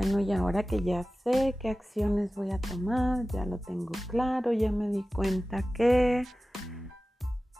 Bueno, y ahora que ya sé qué acciones voy a tomar, ya lo tengo claro, ya me di cuenta que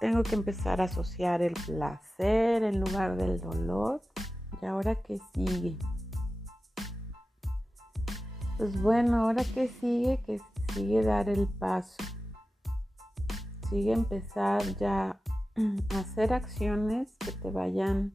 tengo que empezar a asociar el placer en lugar del dolor. ¿Y ahora qué sigue? Pues bueno, ahora qué sigue, que sigue dar el paso. Sigue empezar ya a hacer acciones que te vayan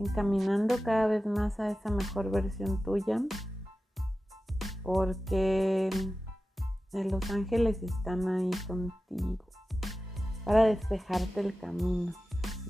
encaminando cada vez más a esa mejor versión tuya, porque los ángeles están ahí contigo para despejarte el camino.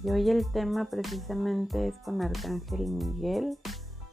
Y hoy el tema precisamente es con Arcángel Miguel,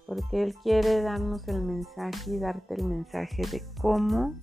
porque él quiere darnos el mensaje y darte el mensaje de cómo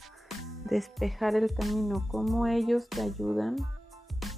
despejar el camino, cómo ellos te ayudan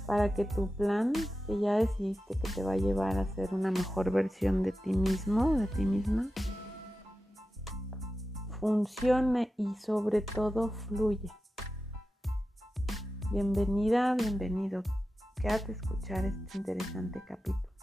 para que tu plan que ya decidiste que te va a llevar a ser una mejor versión de ti mismo, de ti misma, funcione y sobre todo fluya. Bienvenida, bienvenido. Quédate a escuchar este interesante capítulo.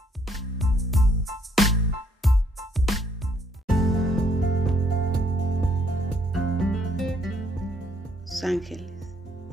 ángeles,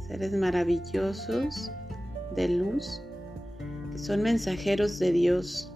seres maravillosos de luz, que son mensajeros de Dios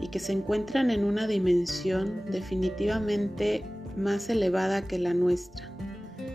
y que se encuentran en una dimensión definitivamente más elevada que la nuestra.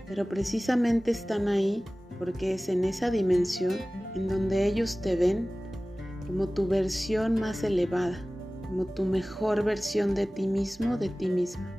Pero precisamente están ahí porque es en esa dimensión en donde ellos te ven como tu versión más elevada, como tu mejor versión de ti mismo, de ti misma.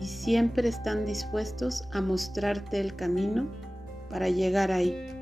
Y siempre están dispuestos a mostrarte el camino para llegar ahí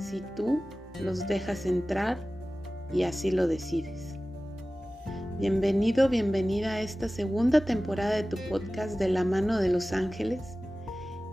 si tú los dejas entrar y así lo decides. Bienvenido, bienvenida a esta segunda temporada de tu podcast de la mano de los ángeles,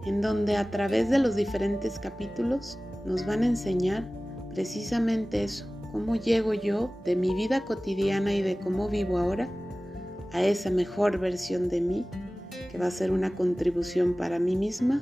en donde a través de los diferentes capítulos nos van a enseñar precisamente eso, cómo llego yo de mi vida cotidiana y de cómo vivo ahora a esa mejor versión de mí que va a ser una contribución para mí misma,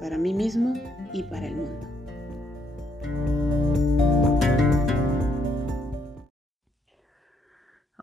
para mí mismo y para el mundo.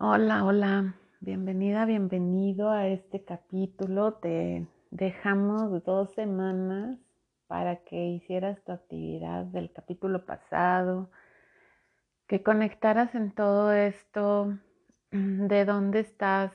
Hola, hola, bienvenida, bienvenido a este capítulo. Te dejamos dos semanas para que hicieras tu actividad del capítulo pasado, que conectaras en todo esto, de dónde estás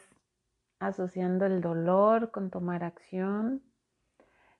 asociando el dolor con tomar acción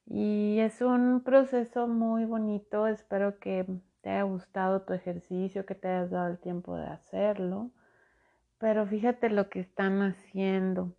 y es un proceso muy bonito, espero que te haya gustado tu ejercicio, que te hayas dado el tiempo de hacerlo. Pero fíjate lo que están haciendo.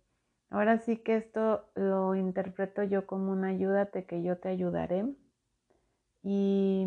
Ahora sí que esto lo interpreto yo como una ayúdate que yo te ayudaré. Y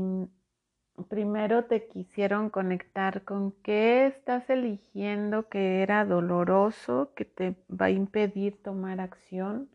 primero te quisieron conectar con qué estás eligiendo que era doloroso, que te va a impedir tomar acción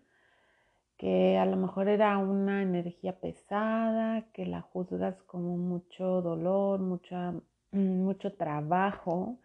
que a lo mejor era una energía pesada, que la juzgas como mucho dolor, mucha, mm, mucho trabajo,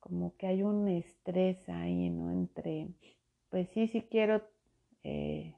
como que hay un estrés ahí, ¿no? Entre, pues sí, sí quiero, eh,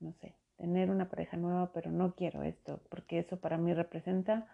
no sé, tener una pareja nueva, pero no quiero esto, porque eso para mí representa.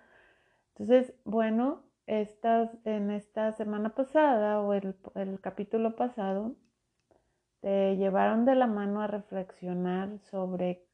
Entonces, bueno, estas, en esta semana pasada o el, el capítulo pasado, te llevaron de la mano a reflexionar sobre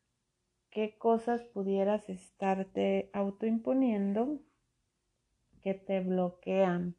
qué cosas pudieras estarte autoimponiendo que te bloquean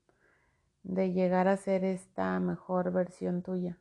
de llegar a ser esta mejor versión tuya.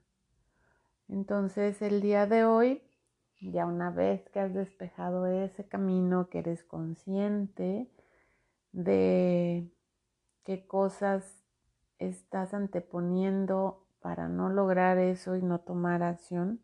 Entonces el día de hoy, ya una vez que has despejado ese camino, que eres consciente de qué cosas estás anteponiendo para no lograr eso y no tomar acción,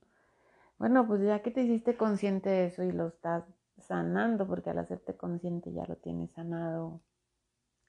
bueno, pues ya que te hiciste consciente de eso y lo estás sanando, porque al hacerte consciente ya lo tienes sanado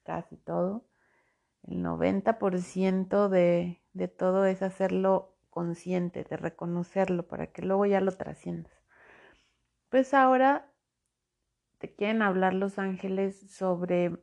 casi todo, el 90% de, de todo es hacerlo consciente, de reconocerlo para que luego ya lo trasciendas. Pues ahora te quieren hablar los ángeles sobre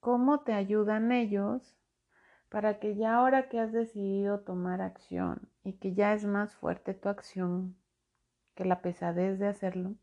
cómo te ayudan ellos para que ya ahora que has decidido tomar acción y que ya es más fuerte tu acción que la pesadez de hacerlo,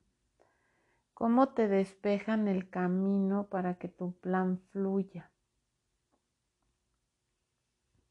cómo te despejan el camino para que tu plan fluya.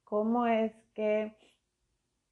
¿Cómo es que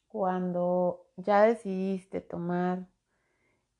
cuando ya decidiste tomar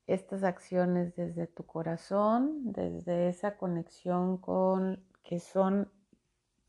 estas acciones desde tu corazón, desde esa conexión con que son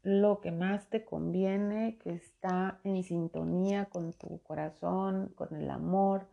lo que más te conviene, que está en sintonía con tu corazón, con el amor,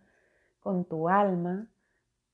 con tu alma,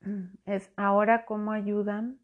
es ahora cómo ayudan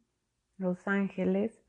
los ángeles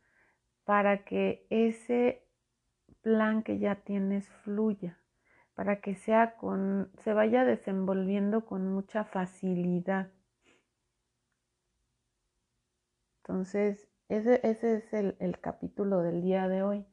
para que ese plan que ya tienes fluya, para que sea con, se vaya desenvolviendo con mucha facilidad. Entonces, ese, ese es el, el capítulo del día de hoy.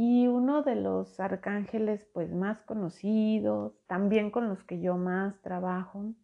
Y uno de los arcángeles pues más conocidos, también con los que yo más trabajo,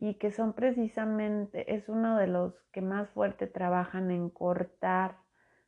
y que son precisamente, es uno de los que más fuerte trabajan en cortar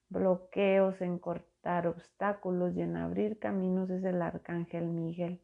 bloqueos, en cortar obstáculos y en abrir caminos, es el arcángel Miguel.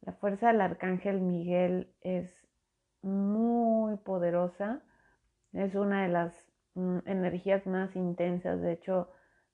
La fuerza del arcángel Miguel es muy poderosa, es una de las mm, energías más intensas, de hecho,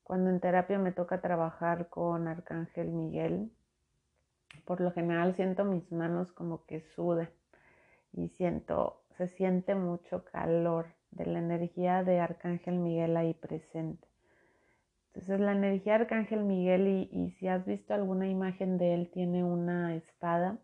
cuando en terapia me toca trabajar con Arcángel Miguel, por lo general siento mis manos como que sudan y siento, se siente mucho calor de la energía de Arcángel Miguel ahí presente. Entonces la energía de Arcángel Miguel y, y si has visto alguna imagen de él tiene una espada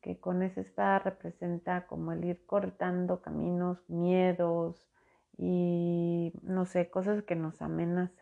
que con esa espada representa como el ir cortando caminos, miedos y no sé, cosas que nos amenazan.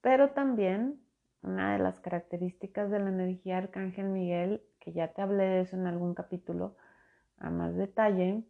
Pero también una de las características de la energía Arcángel Miguel, que ya te hablé de eso en algún capítulo, a más detalle,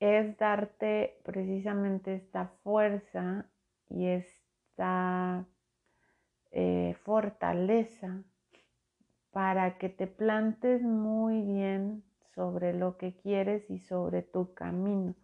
es darte precisamente esta fuerza y esta eh, fortaleza para que te plantes muy bien sobre lo que quieres y sobre tu camino.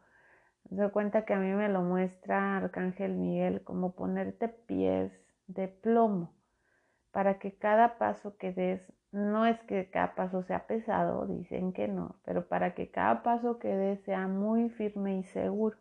Me doy cuenta que a mí me lo muestra Arcángel Miguel como ponerte pies de plomo para que cada paso que des no es que cada paso sea pesado, dicen que no, pero para que cada paso que dé sea muy firme y seguro.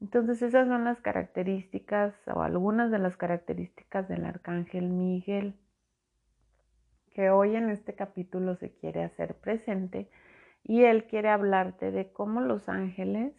Entonces esas son las características o algunas de las características del arcángel Miguel, que hoy en este capítulo se quiere hacer presente y él quiere hablarte de cómo los ángeles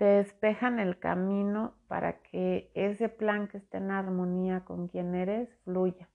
te despejan el camino para que ese plan que esté en armonía con quien eres fluya.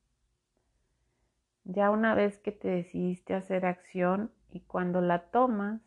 Ya una vez que te decidiste hacer acción y cuando la tomas,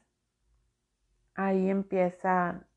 ahí empieza,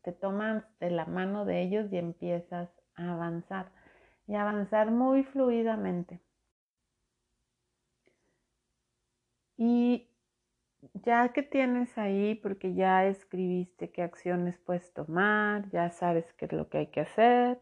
te tomas de la mano de ellos y empiezas a avanzar y avanzar muy fluidamente. Y ya que tienes ahí, porque ya escribiste qué acciones puedes tomar, ya sabes qué es lo que hay que hacer,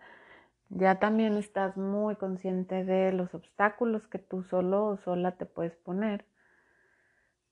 ya también estás muy consciente de los obstáculos que tú solo o sola te puedes poner.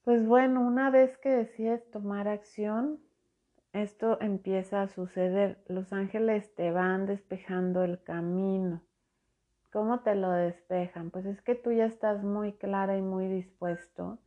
Pues bueno, una vez que decides tomar acción, esto empieza a suceder. Los ángeles te van despejando el camino. ¿Cómo te lo despejan? Pues es que tú ya estás muy clara y muy dispuesto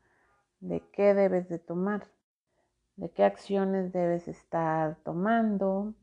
de qué debes de tomar, de qué acciones debes estar tomando,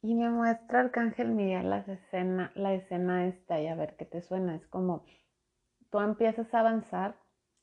Y me muestra Arcángel Miguel la escena, la escena esta y a ver qué te suena. Es como tú empiezas a avanzar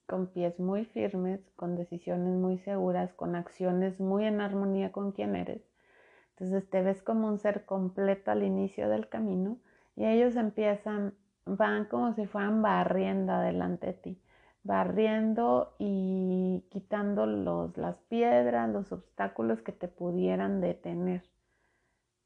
con pies muy firmes, con decisiones muy seguras, con acciones muy en armonía con quien eres. Entonces te ves como un ser completo al inicio del camino y ellos empiezan, van como si fueran barriendo adelante de ti, barriendo y quitando los, las piedras, los obstáculos que te pudieran detener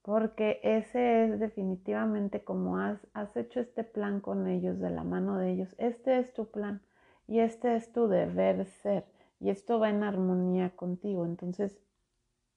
porque ese es definitivamente como has, has, hecho este plan con ellos, de la mano de ellos, este es tu plan y este es tu deber ser y esto va en armonía contigo. Entonces,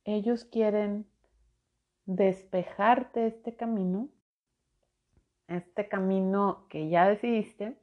ellos quieren despejarte este camino, este camino que ya decidiste,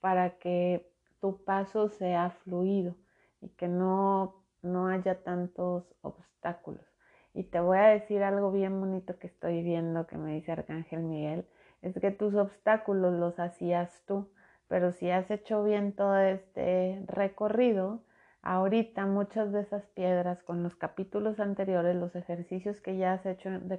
para que tu paso sea fluido y que no, no haya tantos obstáculos. Y te voy a decir algo bien bonito que estoy viendo que me dice Arcángel Miguel, es que tus obstáculos los hacías tú, pero si has hecho bien todo este recorrido, ahorita muchas de esas piedras con los capítulos anteriores, los ejercicios que ya has hecho de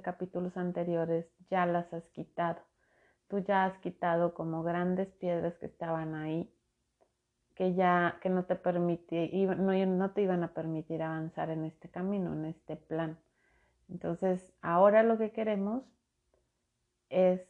capítulos anteriores, ya las has quitado. Tú ya has quitado como grandes piedras que estaban ahí, que ya que no te no, no te iban a permitir avanzar en este camino, en este plan. Entonces, ahora lo que queremos es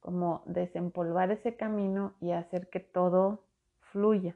como desempolvar ese camino y hacer que todo fluya.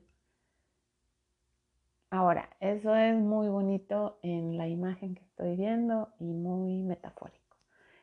Ahora, eso es muy bonito en la imagen que estoy viendo y muy metafórico.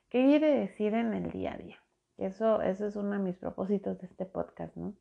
¿Qué quiere decir en el día a día? Eso, eso es uno de mis propósitos de este podcast, ¿no?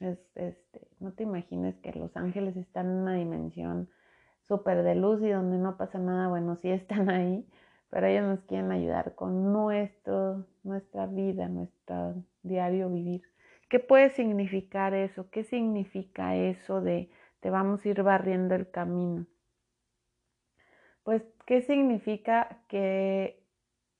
Es, este, no te imagines que los ángeles están en una dimensión súper de luz y donde no pasa nada, bueno, sí están ahí, pero ellos nos quieren ayudar con nuestro, nuestra vida, nuestro diario vivir. ¿Qué puede significar eso? ¿Qué significa eso de te vamos a ir barriendo el camino. Pues, ¿qué significa que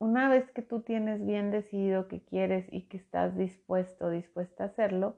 una vez que tú tienes bien decidido que quieres y que estás dispuesto, dispuesta a hacerlo,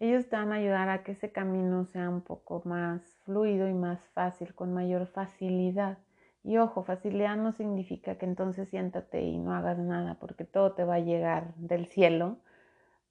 ellos te van a ayudar a que ese camino sea un poco más fluido y más fácil, con mayor facilidad. Y ojo, facilidad no significa que entonces siéntate y no hagas nada porque todo te va a llegar del cielo.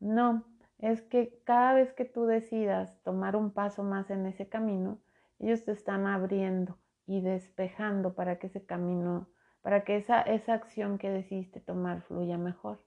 No, es que cada vez que tú decidas tomar un paso más en ese camino, ellos te están abriendo y despejando para que ese camino, para que esa, esa acción que decidiste tomar fluya mejor.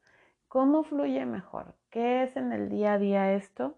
¿Cómo fluye mejor? ¿Qué es en el día a día esto?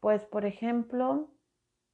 Pues, por ejemplo,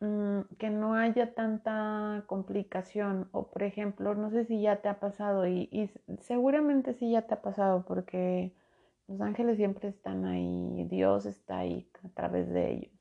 mm, que no haya tanta complicación o, por ejemplo, no sé si ya te ha pasado y, y seguramente sí ya te ha pasado porque los ángeles siempre están ahí, Dios está ahí a través de ellos.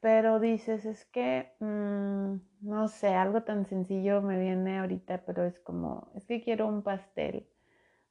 Pero dices, es que, mm, no sé, algo tan sencillo me viene ahorita, pero es como, es que quiero un pastel.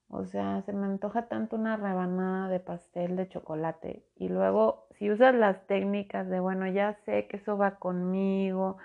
O sea, se me antoja tanto una rebanada de pastel de chocolate. Y luego, si usas las técnicas de, bueno, ya sé que eso va conmigo,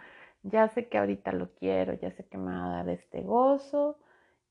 ya sé que ahorita lo quiero, ya sé que me va a dar este gozo.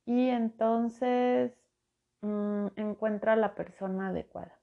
Y entonces Mm, encuentra la persona adecuada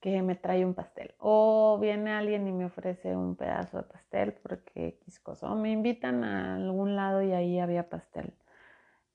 que me trae un pastel. O viene alguien y me ofrece un pedazo de pastel porque X cosa. O me invitan a algún lado y ahí había pastel.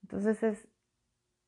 Entonces es,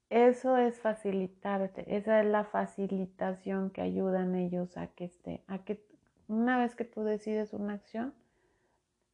eso es facilitarte. Esa es la facilitación que ayudan ellos a que esté, a que una vez que tú decides una acción,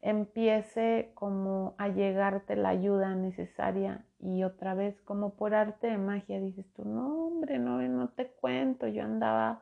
empiece como a llegarte la ayuda necesaria y otra vez como por arte de magia dices tú, no hombre, no, no te cuento, yo andaba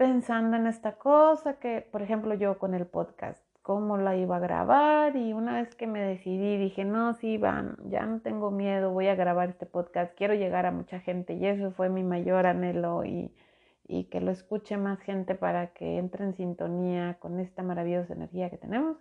pensando en esta cosa que, por ejemplo, yo con el podcast, cómo la iba a grabar y una vez que me decidí dije, no, sí, van, ya no tengo miedo, voy a grabar este podcast, quiero llegar a mucha gente y eso fue mi mayor anhelo y, y que lo escuche más gente para que entre en sintonía con esta maravillosa energía que tenemos.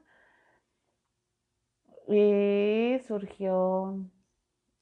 Y surgió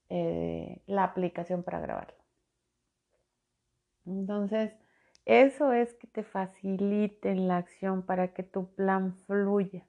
eh, la aplicación para grabarlo. Entonces, eso es que te facilite la acción para que tu plan fluya.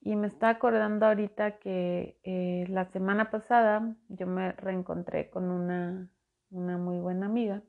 Y me está acordando ahorita que eh, la semana pasada yo me reencontré con una, una muy buena amiga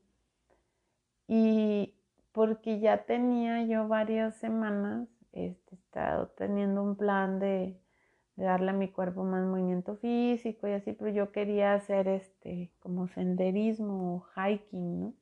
y porque ya tenía yo varias semanas este, estado teniendo un plan de, de darle a mi cuerpo más movimiento físico y así, pero yo quería hacer este como senderismo o hiking, ¿no?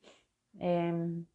Em,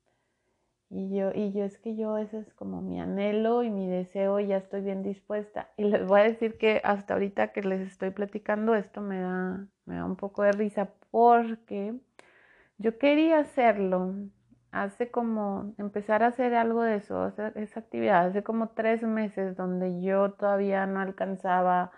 y yo, y yo es que yo ese es como mi anhelo y mi deseo, y ya estoy bien dispuesta. Y les voy a decir que hasta ahorita que les estoy platicando esto me da, me da un poco de risa porque yo quería hacerlo hace como empezar a hacer algo de eso, esa, actividad, hace como tres meses donde yo todavía no alcanzaba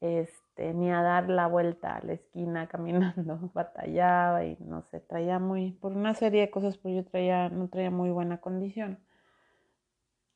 este, ni a dar la vuelta a la esquina caminando, batallaba y no sé, traía muy, por una serie de cosas, pues yo traía, no traía muy buena condición.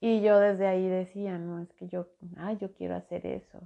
Y yo desde ahí decía, no, es que yo, ah, yo quiero hacer eso.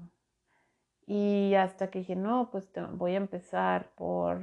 Y hasta que dije, no, pues voy a empezar por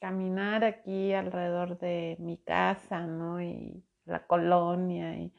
caminar aquí alrededor de mi casa, ¿no? Y la colonia, y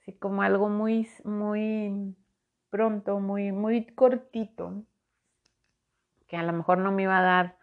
así como algo muy, muy pronto, muy, muy cortito, que a lo mejor no me iba a dar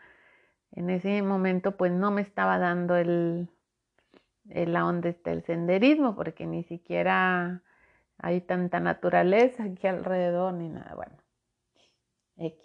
en ese momento, pues no me estaba dando el, el a dónde está el senderismo, porque ni siquiera hay tanta naturaleza aquí alrededor ni nada, bueno, X.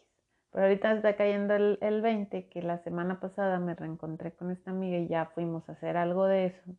Pero ahorita está cayendo el, el 20, que la semana pasada me reencontré con esta amiga y ya fuimos a hacer algo de eso.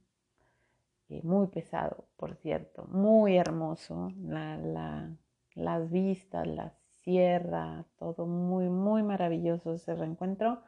Muy pesado, por cierto, muy hermoso. La, la, las vistas, la sierra, todo muy, muy maravilloso ese reencuentro.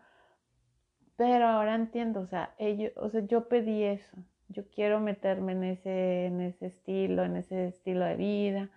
Pero ahora entiendo, o sea, ellos, o sea, yo pedí eso. Yo quiero meterme en ese, en ese estilo, en ese estilo de vida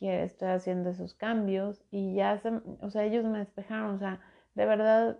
que estoy haciendo esos cambios y ya, o sea, ellos me despejaron, o sea, de verdad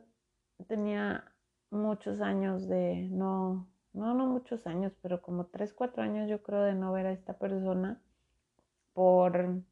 tenía muchos años de no, no, no muchos años, pero como tres, cuatro años yo creo de no ver a esta persona por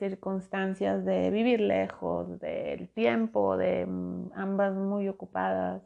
circunstancias de vivir lejos, del tiempo, de mm, ambas muy ocupadas.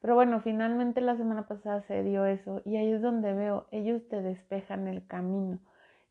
Pero bueno, finalmente la semana pasada se dio eso y ahí es donde veo, ellos te despejan el camino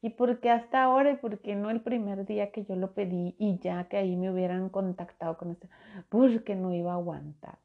y porque hasta ahora y porque no el primer día que yo lo pedí y ya que ahí me hubieran contactado con esto, porque no iba a aguantar,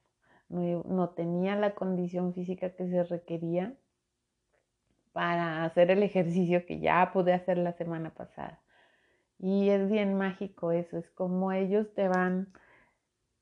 no, no tenía la condición física que se requería para hacer el ejercicio que ya pude hacer la semana pasada. Y es bien mágico eso, es como ellos te van,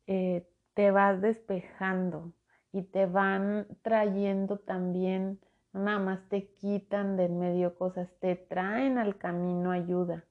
eh, te vas despejando y te van trayendo también nada más te quitan del medio cosas, te traen al camino ayuda,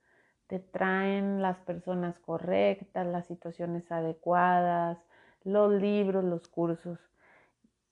te traen las personas correctas, las situaciones adecuadas, los libros, los cursos.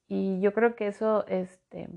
Y yo creo que eso, este,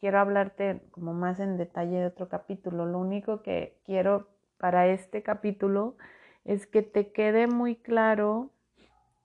quiero hablarte como más en detalle de otro capítulo. Lo único que quiero para este capítulo es que te quede muy claro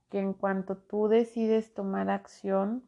que en cuanto tú decides tomar acción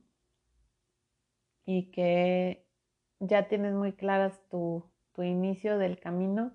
y que ya tienes muy claras tu, tu inicio del camino,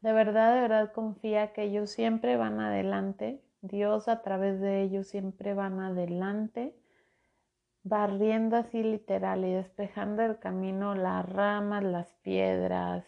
de verdad, de verdad confía que ellos siempre van adelante, Dios a través de ellos siempre van adelante, barriendo así literal y despejando el camino las ramas, las piedras,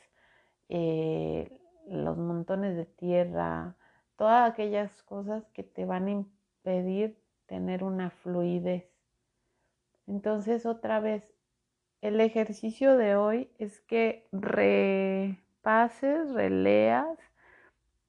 eh, los montones de tierra, todas aquellas cosas que te van a impedir tener una fluidez. Entonces otra vez el ejercicio de hoy es que repases, releas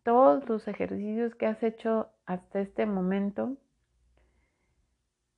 todos los ejercicios que has hecho hasta este momento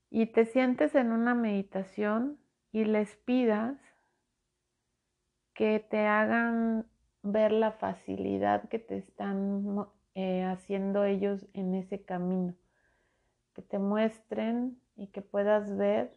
y te sientes en una meditación y les pidas que te hagan ver la facilidad que te están eh, haciendo ellos en ese camino, que te muestren y que puedas ver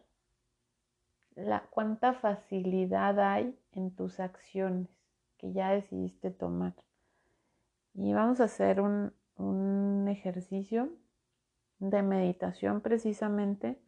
la, cuánta facilidad hay en tus acciones que ya decidiste tomar. Y vamos a hacer un, un ejercicio de meditación precisamente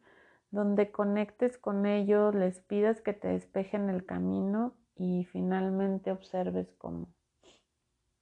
donde conectes con ellos, les pidas que te despejen el camino y finalmente observes cómo.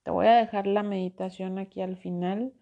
Te voy a dejar la meditación aquí al final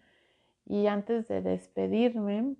y antes de despedirme,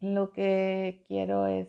lo que quiero es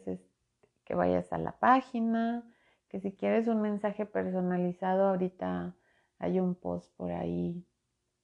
que vayas a la página, que si quieres un mensaje personalizado, ahorita hay un post por ahí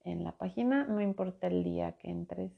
en la página, no importa el día que entres,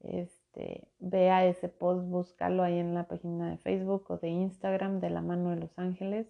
este, vea ese post, búscalo ahí en la página de Facebook o de Instagram de la mano de los ángeles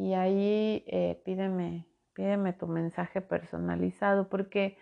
y ahí eh, pídeme, pídeme tu mensaje personalizado porque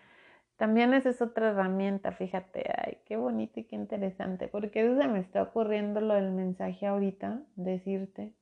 también esa es otra herramienta, fíjate, ay, qué bonito y qué interesante, porque eso se me está ocurriendo lo del mensaje ahorita, decirte,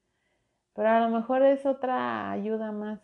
pero a lo mejor es otra ayuda más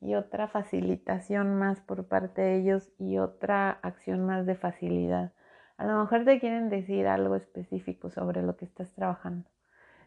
y otra facilitación más por parte de ellos y otra acción más de facilidad. A lo mejor te quieren decir algo específico sobre lo que estás trabajando.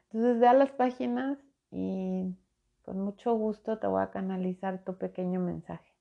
Entonces ve a las páginas y con mucho gusto te voy a canalizar tu pequeño mensaje.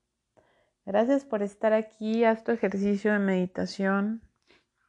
Gracias por estar aquí, haz tu ejercicio de meditación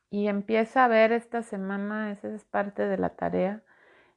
y empieza a ver esta semana, esa es parte de la tarea,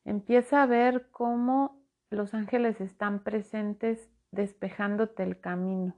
empieza a ver cómo los ángeles están presentes despejándote el camino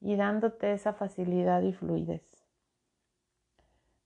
y dándote esa facilidad y fluidez.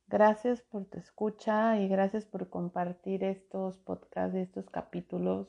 Gracias por tu escucha y gracias por compartir estos podcasts estos capítulos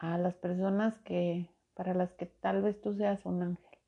a las personas que para las que tal vez tú seas un ángel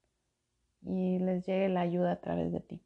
y les llegue la ayuda a través de ti.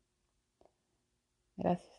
Gracias.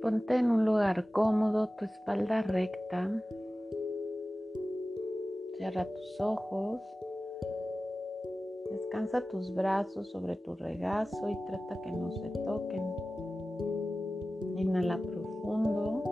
Ponte en un lugar cómodo, tu espalda recta. Cierra tus ojos. Descansa tus brazos sobre tu regazo y trata que no se toquen. Inhala profundo.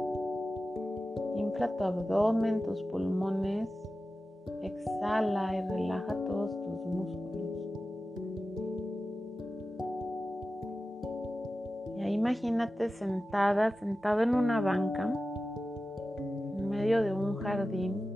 Infla tu abdomen, tus pulmones. Exhala y relaja todos tus músculos. Y ahí imagínate sentada, sentado en una banca, en medio de un jardín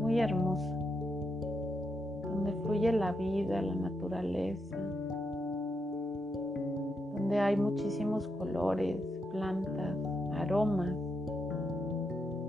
muy hermoso la vida, la naturaleza, donde hay muchísimos colores, plantas, aromas,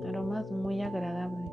aromas muy agradables.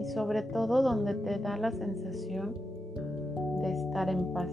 Y sobre todo donde te da la sensación de estar en paz.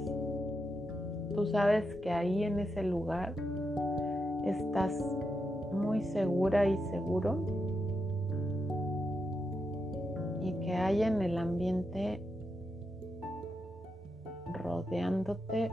Tú sabes que ahí en ese lugar estás muy segura y seguro que haya en el ambiente rodeándote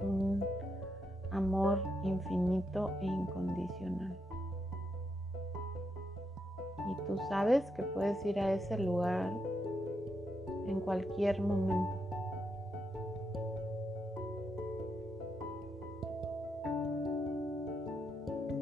un amor infinito e incondicional. Y tú sabes que puedes ir a ese lugar en cualquier momento.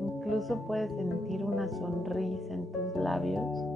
Incluso puedes sentir una sonrisa en tus labios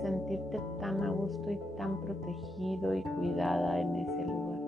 sentirte tan a gusto y tan protegido y cuidada en ese lugar.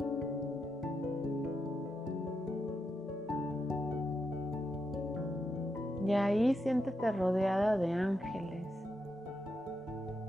Y ahí siéntete rodeada de ángeles.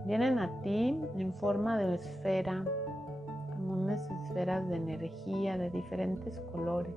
Vienen a ti en forma de esfera, como unas esferas de energía de diferentes colores.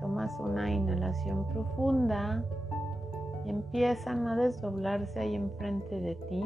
Tomas una inhalación profunda empiezan a desdoblarse ahí enfrente de ti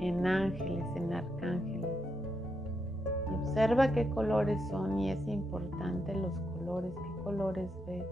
en ángeles, en arcángeles. Y observa qué colores son y es importante los colores, qué colores ves.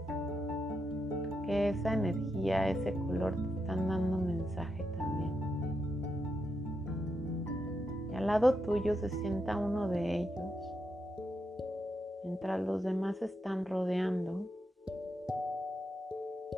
Que esa energía, ese color te están dando mensaje también. Y al lado tuyo se sienta uno de ellos, mientras los demás están rodeando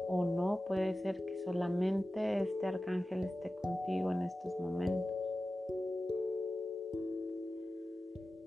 o no, puede ser que solamente este arcángel esté contigo en estos momentos.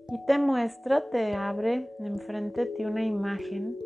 Y te muestra, te abre enfrente de ti una imagen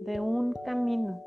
de un camino.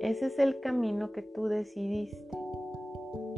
Ese es el camino que tú decidiste.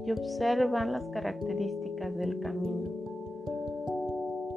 Y observa las características del camino.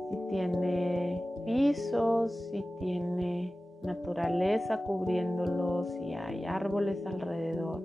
Si tiene pisos, si tiene naturaleza cubriéndolos y hay árboles alrededor.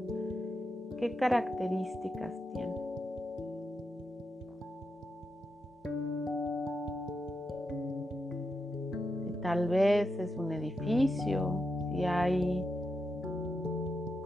¿Qué características tiene? Tal vez es un edificio, si hay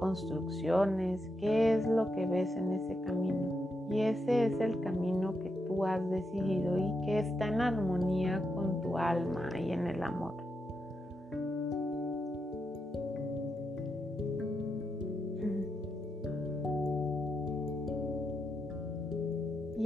construcciones, ¿qué es lo que ves en ese camino? Y ese es el camino que tú has decidido y que está en armonía con tu alma y en el amor.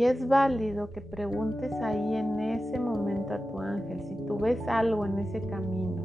Es válido que preguntes ahí en ese momento a tu ángel si tú ves algo en ese camino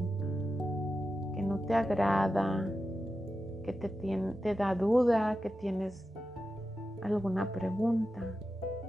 que no te agrada, que te, da duda, que tienes alguna pregunta.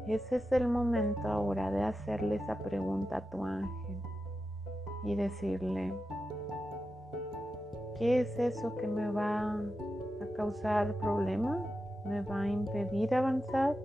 Ese es el momento ahora de hacerle esa pregunta a tu ángel y decirle, ¿qué es eso que me va a causar problema? ¿Me va a impedir avanzar?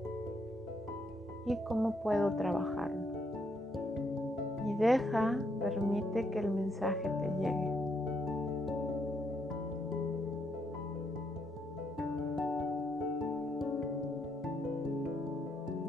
Y cómo puedo trabajarlo. Y deja, permite que el mensaje te llegue.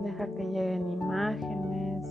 Deja que lleguen imágenes,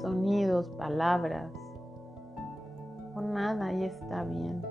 sonidos, palabras o nada y está bien.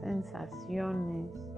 Sensaciones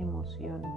emociones.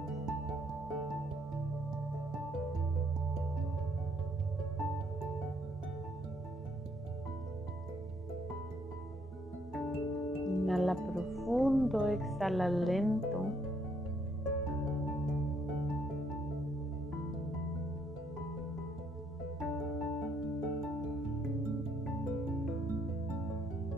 Inhala profundo, exhala lento.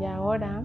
Y ahora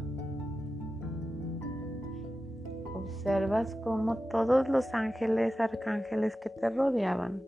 observas cómo todos los ángeles, arcángeles que te rodeaban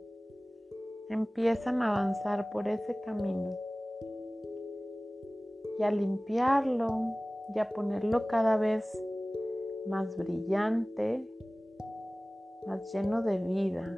empiezan a avanzar por ese camino y a limpiarlo y a ponerlo cada vez más brillante, más lleno de vida,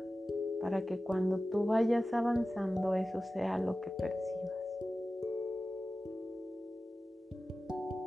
para que cuando tú vayas avanzando eso sea lo que percibas.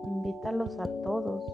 Invítalos a todos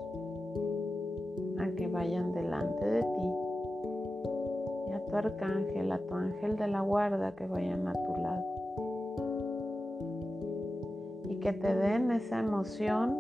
que vayan delante de ti y a tu arcángel, a tu ángel de la guarda que vayan a tu lado. Y que te den esa emoción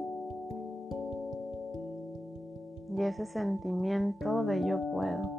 y ese sentimiento de yo puedo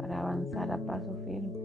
para avanzar a paso firme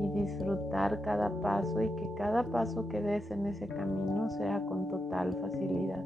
y disfrutar cada paso y que cada paso que des en ese camino sea con total facilidad.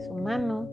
Su mano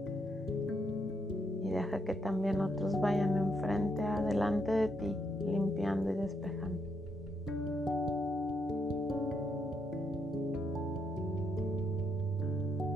y deja que también otros vayan enfrente, adelante de ti, limpiando y despejando.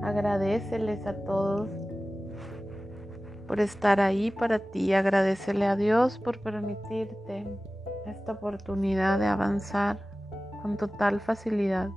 Agradeceles a todos por estar ahí para ti. Agradecele a Dios por permitirte esta oportunidad de avanzar con total facilidad.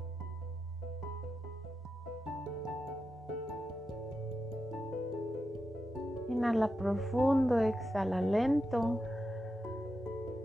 Inhala profundo, exhala lento.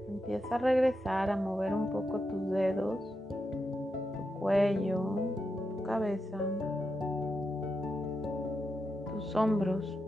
Empieza a regresar a mover un poco tus dedos, tu cuello, tu cabeza, tus hombros.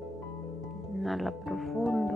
Inhala profundo.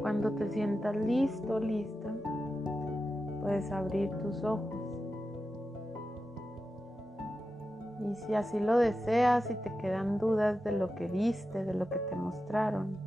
Cuando te sientas listo, lista, puedes abrir tus ojos. Si así lo deseas y te quedan dudas de lo que viste, de lo que te mostraron,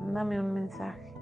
mándame un mensaje.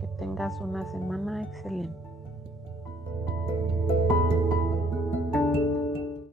Que tengas una semana excelente.